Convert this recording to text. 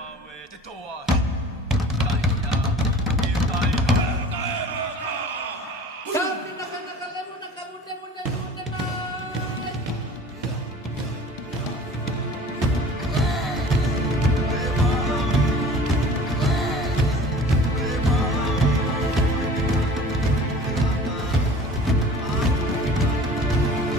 my way. The door.